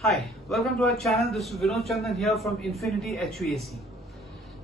Hi, welcome to our channel. This is Vinod Chandan here from Infinity HVAC.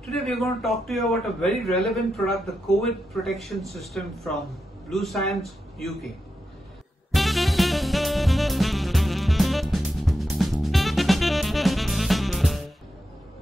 Today we are going to talk to you about a very relevant product, the COVID protection system from Blue Science UK.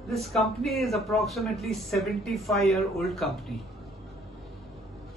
This company is approximately 75 year old company.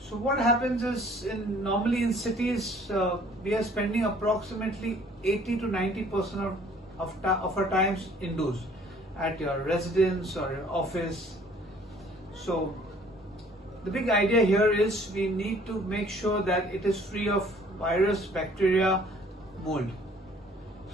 So what happens is in normally in cities uh, we are spending approximately 80 to 90 percent of of, of our times indoors at your residence or your office. So the big idea here is we need to make sure that it is free of virus, bacteria, mold.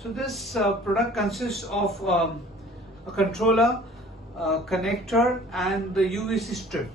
So this uh, product consists of um, a controller, a connector and the UVC strip.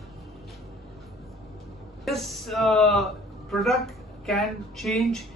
This uh, product can change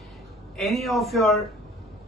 any of your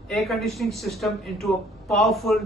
air conditioning system into a powerful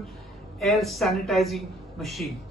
air sanitizing machine.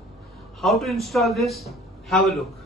How to install this? Have a look.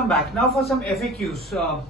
Welcome back. Now for some FAQs. Uh,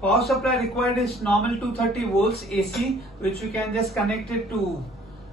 power supply required is normal 230 volts AC, which you can just connect it to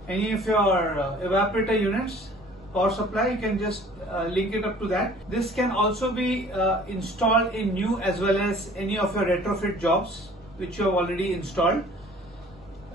any of your uh, evaporator units. Power supply, you can just uh, link it up to that. This can also be uh, installed in new as well as any of your retrofit jobs, which you have already installed.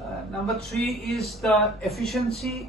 Uh, number three is the efficiency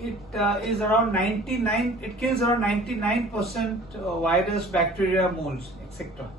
it uh, is around 99 it kills around 99% uh, virus bacteria molds etc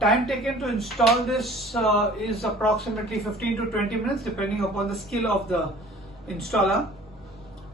time taken to install this uh, is approximately 15 to 20 minutes depending upon the skill of the installer.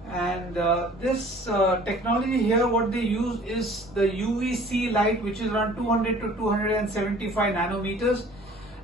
And uh, this uh, technology here what they use is the UVC light which is around 200 to 275 nanometers.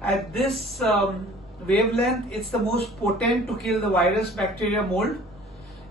At this um, wavelength it's the most potent to kill the virus bacteria mold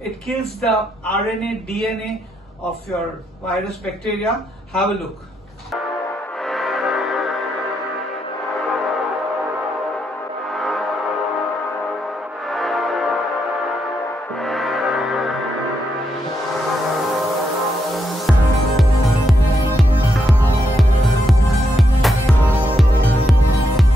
it kills the RNA, DNA of your virus bacteria. Have a look.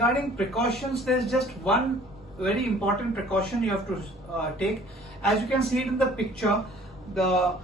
Regarding precautions, there's just one very important precaution you have to uh, take. As you can see it in the picture, the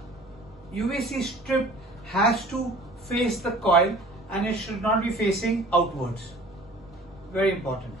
UVC strip has to face the coil and it should not be facing outwards. Very important.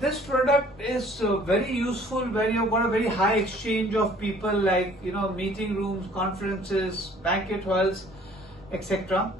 This product is uh, very useful where you've got a very high exchange of people like you know meeting rooms, conferences, banquet halls, etc.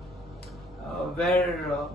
Uh, where uh,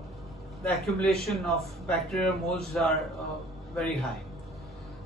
the accumulation of bacterial molds are uh, very high.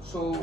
So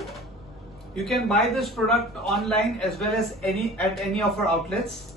you can buy this product online as well as any at any of our outlets.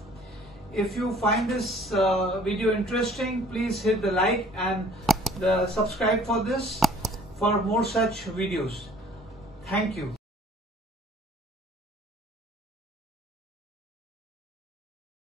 If you find this uh, video interesting, please hit the like and the subscribe for this for more such videos. Thank you.